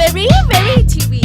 Very Very TV ส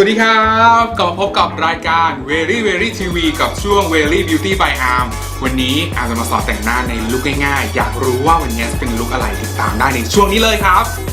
วัสดีครับกลับมาพบกับรายการ Very Very TV กับช่วง Very Beauty by Arm วันนี้อาจจะมาสอนแต่งหน้าในลุคง่ายๆ อยากรู้ว่าวันนี้จะเป็นลุคอะไรติดตามได้ในช่วงนี้เลยครับ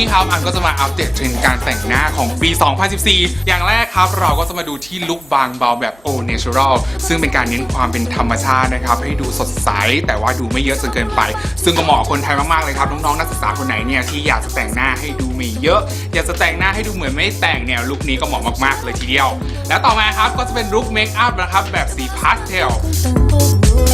นี้ครับอันก็จะมาอัปเดตเทรนด์การแต่งหน้าของปี 2014 อย่างแรกครับ เราก็จะมาดูที่ลุคบางเบาแบบ O Natural ซึ่งเป็นการเน้นความเป็นธรรมชาตินะครับ ให้ดูสดใส แต่ว่าดูไม่เยอะจนเกินไป ซึ่งก็เหมาะกับคนไทยมากๆเลยครับ น้องๆนักศึกษาคนไหนเนี่ยที่อยากจะแต่งหน้าให้ดูไม่เยอะ อยากจะแต่งหน้าให้ดูเหมือนไม่แต่งเนี่ยลุคนี้ก็เหมาะมากๆเลยทีเดียว แล้วต่อมาครับก็จะเป็นลุคเมคอัพนะครับแบบสีพาสเทล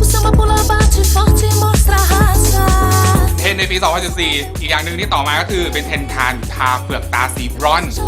O samba pula bate forte e mostra a raça. เทรนในปี 2014 อีกอย่างหนึ่งที่ต่อมาก็คือเป็นเทรนด์การทาเปลือกตาสีบรอนซ์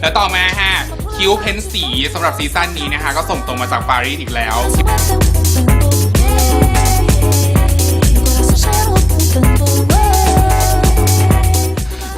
และต่อมาฮะคิ้วเพ้นสีสำหรับซีซั่นนี้นะคะ ก็ส่งตรงมาจากปารีสอีกแล้ว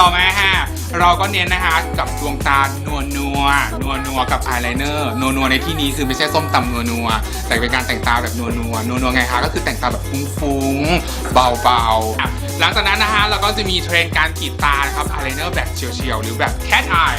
ต่อมาฮะ เราก็เน้นนะคะกับดวงตานัวนัวนัวนัวกับอายไลเนอร์นัวนัวในที่นี้คือไม่ใช่ส้มตำนัวนัวแต่เป็นการแต่งตาแบบนัวนัวนัวนัวไงคะก็คือแต่งตาแบบฟุ้งๆเบาๆอะหลังจากนั้นนะคะเราก็จะมีเทรนการกรีดตานะครับอายไลเนอร์แบบเฉียวๆหรือแบบแคทอาย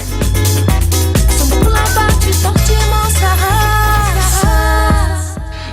Semula bate forte e mostra a raça.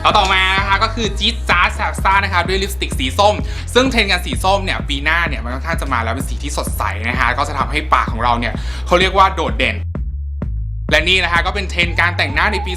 แล้วต่อมานะคะก็คือจี๊ดจ๊าดแสบซ่านะคะด้วยลิปสติกสีส้ม ซึ่งเทรนการสีส้มเนี่ยปีหน้าเนี่ยมันค่อนข้างจะมาแล้วเป็นสีที่สดใสนะคะก็จะทำให้ปากของเราเนี่ยเขาเรียกว่าโดดเด่นและนี่นะคะก็เป็นเทรนการแต่งหน้าในปี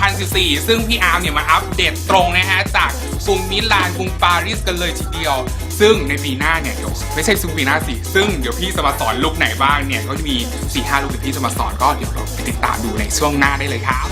2014 ซึ่งพี่อาร์มเนี่ยมาอัปเดตตรงนะฮะจากกรุงมิลานกรุงปารีสกันเลยทีเดียว ซึ่งในปีหน้าเนี่ยเดี๋ยวไม่ใช่ซึ่งปีหน้าสิ ซึ่งเดี๋ยวพี่จะมาสอนลุคไหนบ้างเนี่ยก็จะมี4ี่ห้าลุคที่พี่จะมาสอนก็เดี๋ยวเราไปติดตามดูในช่วงหน้าได้เลยครับ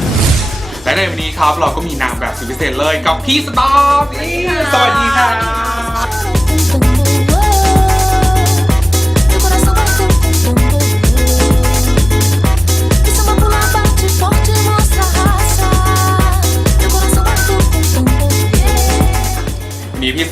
และในวันนี้ครับเราก็มีนางแบบสุดพิเศษเลยกับพี่สตอฟนี่สวัสดีครั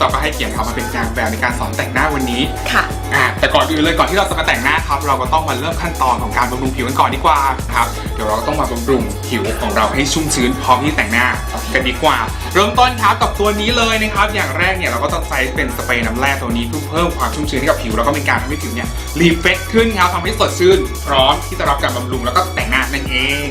วันนี้พี่สตอฟก็ให้เกียรติเขามาเป็นนางแบบในการสอนแต่งหน้าวันนี้ค่ะ อะแต่ก่อนอื่นเลยก่อนที่เราจะมาแต่งหน้าครับ เราก็ต้องมาเริ่มขั้นตอนของการบำรุงผิวกันก่อนดีกว่านะครับเดี๋ยวเราก็ต้องมาบำรุงผิวของเราให้ชุ่มชื้นพร้อมที่แต่งหน้ากันดีกว่า เริ่มต้นครับกับตัวนี้เลยนะครับ อย่างแรกเนี่ยเราก็ต้องใช้เป็นสเปรย์น้ำแร่ตัวนี้เพื่อเพิ่มความชุ่มชื้นให้กับผิวแล้วก็เป็นการทำให้ผิวเนี่ยรีเฟรชขึ้นครับทำให้สดชื่น พร้อมที่จะรับการบำรุงแล้วก็แต่งหน้านั่นเอง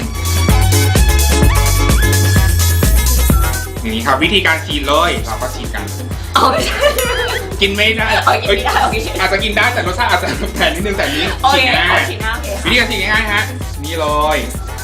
อย่างนี้ครับวิธีการฉีดเลยเราก็ฉีดกัน เอาไม่ใช่ กินไม่ได้เอากินไม่ได้เอากินไม่ได้ อาจจะกินได้แต่รสชาติอาจจะแผลนิดนึงแต่อันนี้โอเคฉีดง่าเอายฉีดหน้าโอเควิธีการฉีดง่ายๆฮะนี่เลย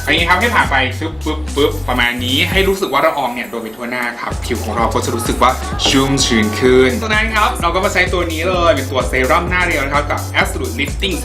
อันนี้ครับให้ผ่านไปปึ๊บปึ๊บปึ๊บประมาณนี้ให้รู้สึกว่าละอองเนี่ยโดนไปทั่วหน้าครับผิวของเราก็จะรู้สึกว่าชุ่มชื้นขึ้นจากนั้นครับเราก็มาใช้ตัวนี้เลยเป็นตัวเซรั่มหน้าเรียวนะครับกับ Absolute Lifting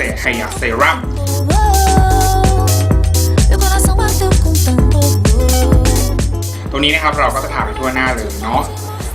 Serum Meu coração bateu com tambor. ตัวนี้นะครับเราก็จะทาไปทั่วหน้าเลยเนาะ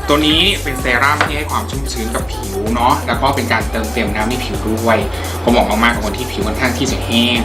ตัวนี้เป็นเซรั่มที่ให้ความชุ่มชื้นกับผิวเนาะแล้วก็เป็นการเติมเต็มน้ำให้ผิวด้วยผมเหมาะมากๆกับคนที่ผิวค่อนข้างที่จะแห้ง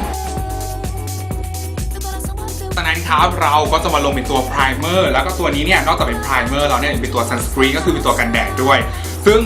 Meu coração bateu จากนั้นครับเราก็จะมาลงเป็นตัวไพรเมอร์แล้วก็ตัวนี้เนี่ยนอกจากเป็นไพรเมอร์แล้วเนี่ยยังเป็นตัวซันสกรีนก็คือเป็นตัวกันแดดด้วย ซึ่ง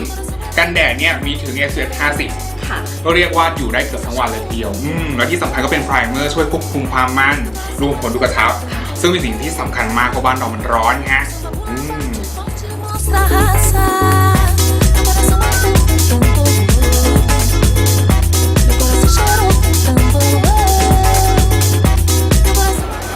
กันแดดเนี่ยมีถึง SPF 50ค่ะก็เรียกว่าอยู่ได้เกือบทั้งวันเลยทีเดียวอืมแล้วที่สำคัญก็เป็นไพรเมอร์ช่วยควบคุมความมันรูขุมขนดูกระชับ ซึ่งเป็นสิ่งที่สำคัญมากเพราะบ้านเรามันร้อนฮะ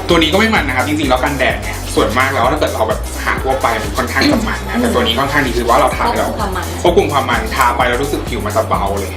ตัวนี้ก็ไม่มันนะครับจริงๆแล้วกันแดดเนี่ยส่วนมากแล้วถ้าเกิดเราแบบหาทั่วไปมันค่อนข้างจะมันนะแต่ตัวนี้ค่อนข้างดีคือว่าเราทาแล้วควบคุมความมันควบคุมความมันทาไปแล้วรู้สึกผิวมันจะเบาเลย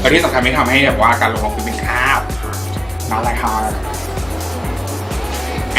แล้วที่สำคัญไม่ทำให้แบบว่าการลงของผิวเป็นคราบนั่นแหละครับ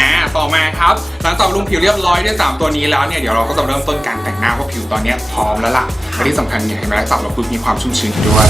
อ่าต่อมาครับ หลังจากบำรุงผิวเรียบร้อยด้วยสามตัวนี้แล้วเนี่ยเดี๋ยวเราก็จะเริ่มต้นการแต่งหน้าเพราะผิวตอนนี้พร้อมแล้วล่ะและที่สำคัญเนี่ยเห็นไหมจับเราปุ๊บมีความชุ่มชื้นด้วย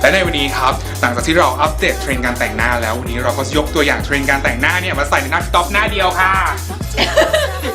และในวันนี้ครับ หลังจากที่เราอัปเดตเทรนด์การแต่งหน้าแล้ววันนี้เราก็ยกตัวอย่างเทรนด์การแต่งหน้าเนี่ยมาใส่ในหน้าท็อปหน้าเดียวค่ะ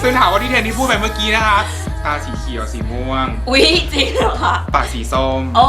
ซึ่งถามว่าที่เทรนด์ที่พูดไปเมื่อกี้นะคะ ตาสีเขียวสีม่วง อุ๊ยจริงเหรอคะปากสีส้ม โอ้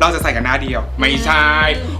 เราจะใส่กันหน้าเดียว ไม่ใช่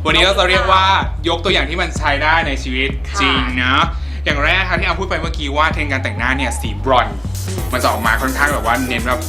วันนี้เราจะเรียกว่ายกตัวอย่างที่มันใช้ได้ในชีวิตค่ะ จริงนะ อย่างแรกค่ะที่อาพูดไปเมื่อกี้ว่าเทรนด์การแต่งหน้าเนี่ยสีบรอนซ์มันจะออกมาค่อนข้างแบบว่าเน้นแบบ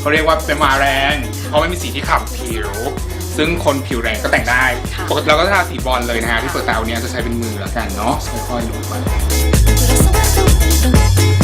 เขาเรียกว่าเป็นมาแรง เพราะมันมีสีที่ขับผิว ซึ่งคนผิวแรงก็แต่งได้ค่ะปกติเราก็จะทาสีบรอนซ์เลยนะฮะที่เปิดแต่วันนี้จะใช้เป็นมือละกันเนาะค่อยๆลงไป Meu coração é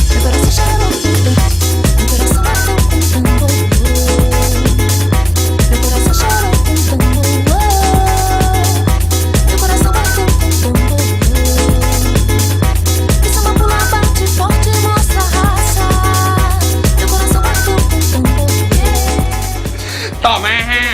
ต่อมาฮะ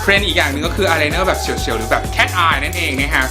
เทรนอีกอย่างหนึ่งก็คืออะไรเนอร์แบบเฉียวๆ หรือแบบแคทอายนั่นเองนะฮะ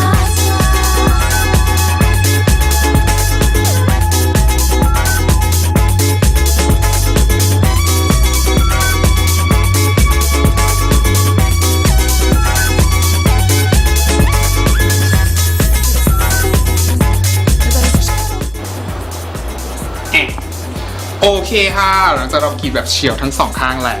เคค่ะหลังจากเรากรีดแบบเฉียวทั้งสองข้างแล้ว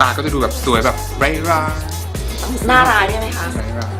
ตาก็จะดูแบบสวยแบบไร้ร้ายหน้าร้ายได้ไหมคะไร้ร้าย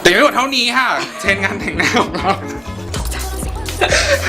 แต่ยังไม่หมดเท่านี้ค่ะเทรนด์งานแต่งหน้าของเรา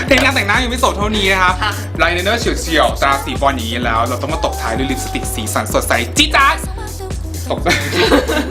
เทรนด์งานแต่งหน้ายังไม่จบเท่านี้นะคะค่ะไลน์เนอร์เฉียวๆตาสีบอลอย่างนี้แล้ว เราต้องมาตบท้ายด้วยลิปสติกสีสันสดใสจี๊ดจ๊าดตกใจ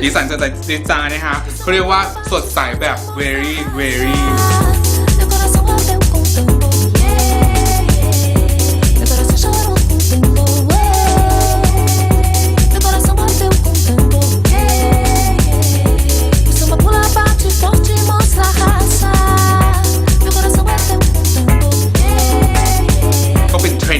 สีสันสดใสจี๊ดจ๊าดนะคะเขาเรียกว่าสดใสแบบ very very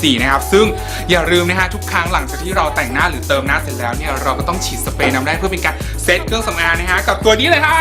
2004นะครับ ซึ่งอย่าลืมนะฮะทุกครั้งหลังจากที่เราแต่งหน้าหรือเติมหน้าเสร็จแล้วเนี่ยเราก็ต้องฉีดสเปรย์น้ำแร่เพื่อเป็นการเซตเครื่องสำอางนะฮะกับตัวนี้เลยค่ะ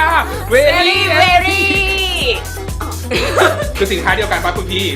very very คือสินค้าเดียวกันป่ะคุณพี่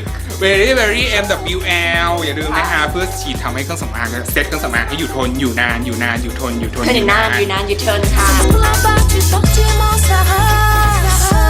very very MWL อย่าลืมนะฮะเพื่อฉีดทำให้เครื่องสำอางเนี่ยเซตเครื่องสำอางให้อยู่ทนอยู่นานอยู่นานอยู่ทนอยู่ทนเธออยู่นานอยู่นานอยู่เทิร์นค่ะ Samba pula bate forte mostra raça.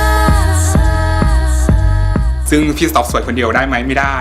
ซึ่งพี่สต็อปสวยคนเดียวได้ไหมไม่ได้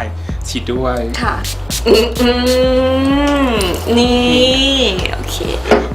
ฉีดด้วย ค่ะอืมอืมนี่โอเค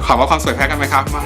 ขอว่าความสวยแพ้กันไหมครับ ไม่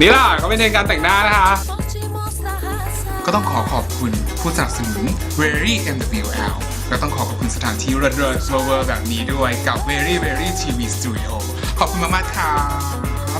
นี่ล่ะก็เป็นเทรนด์การแต่งหน้านะคะ Forte mostra raça. ก็ต้องขอขอบคุณผู้สนับสนุน Very MWL และต้องขอขอบคุณสถานที่เลิศๆเวอร์ๆแบบนี้ด้วยกับ Very Very TV Studio ขอบคุณมากๆครั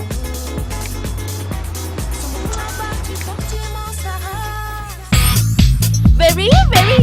บ Samba pula bate forte mostra raça. very very